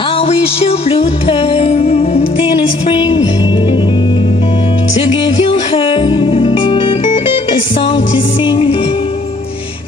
I wish you turned in the spring to give you hurt a song to sing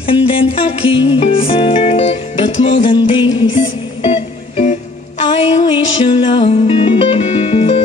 and then a kiss. But more than this I wish you love.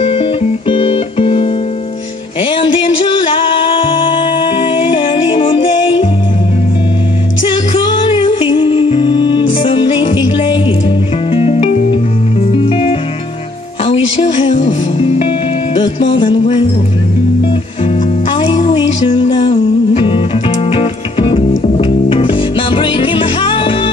More than.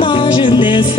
ma jeunesse.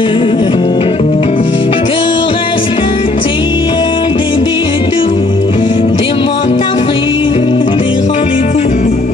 Que reste-t-il des billets doux, des mois d'avril, des rendez-vous,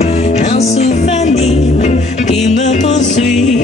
un souvenir qui me poursuit.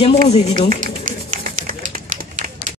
bien bronzé, dis donc.